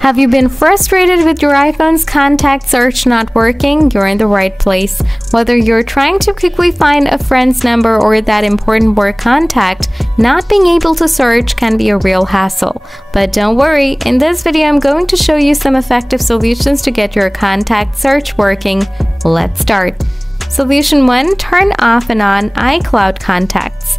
Have you been frustrated with your iPhone's contact search not working? You're in the right place. Whether you're trying to quickly find a friend's number or that important work contact, not being able to search can be a real hassle. But don't worry, in this video I'm going to show you some effective solutions to get your contact search working. Let's start. Solution 1. Turn off and on iCloud contacts.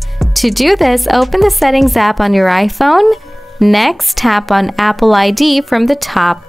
To do this, open the Settings app on your iPhone Next, tap on Apple ID from the top.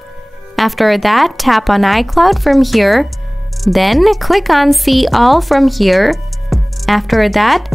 After that, tap on iCloud from here. Then click on See All from here. After that,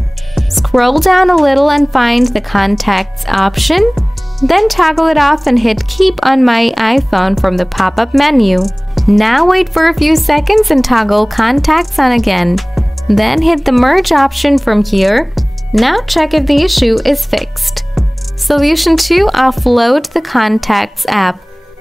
scroll down a little and find the Contacts option. Then toggle it off and hit Keep on my iPhone from the pop-up menu. Now wait for a few seconds and toggle Contacts on again. Then hit the Merge option from here. Now check if the issue is fixed. Solution 2. Offload the Contacts app.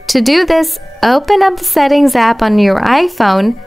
To do this, open up the Settings app on your iPhone.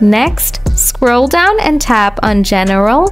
Next, scroll down and tap on General.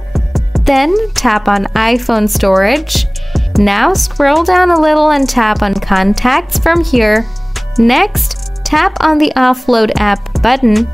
Then tap on iPhone Storage. Now scroll down a little and tap on Contacts from here. Next, tap on the Offload App button.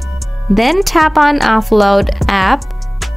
Then tap on Offload App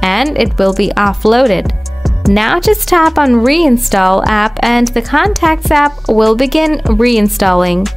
and it will be offloaded. Now just tap on Reinstall app and the Contacts app will begin reinstalling.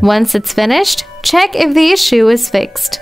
Once it's finished, check if the issue is fixed.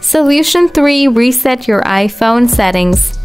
Solution 3 Reset your iPhone settings.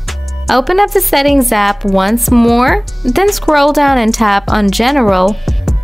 Open up the Settings app once more, then scroll down and tap on General.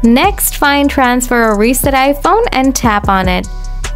Next, find Transfer or Reset iPhone and tap on it.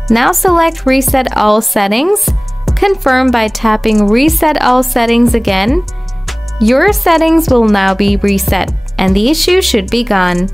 Now select Reset All Settings. Confirm by tapping Reset All Settings again your settings will now be reset and the issue should be gone.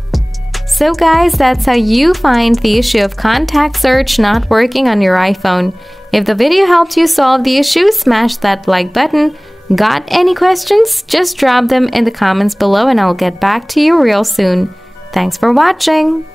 So guys, that's how you find the issue of contact search not working on your iPhone. If the video helped you solve the issue, smash that like button. Got any questions? Just drop them in the comments below and I'll get back to you real soon. Thanks for watching!